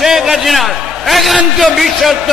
শেখ হাসিনার একান্ত বিশ্বস্ত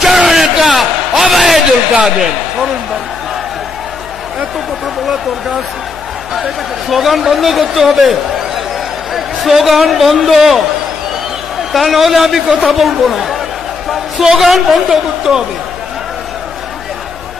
জননেতা অবায়দুল কাদের এত কথা বলা তোর কাজ স্লোগান বন্ধ করতে হবে। স্লোগান বন্ধ। তা নাহলে আমি কথা বলব না। স্লোগান বন্ধ করতে হবে।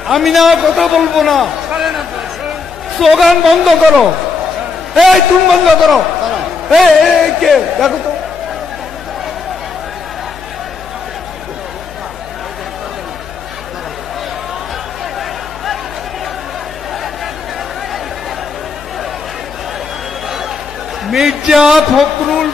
আমি না কথা বলব না। স্লোগান বন্ধ করো। এই তুমি বন্ধ করো। এই, কে? দেখো তো। মির্জা ফখরুল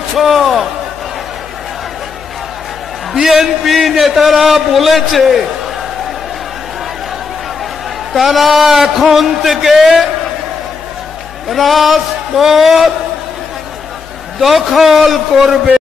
বিএনপি নেতারা বলেছে তারা এখন থেকে রাজপথ দখল করবে।